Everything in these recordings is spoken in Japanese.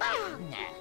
Bang!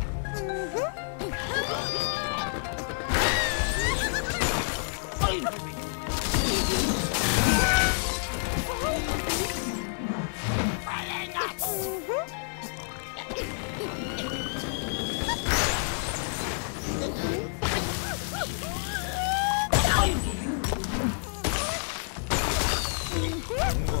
Woo!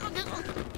ごめんごめん。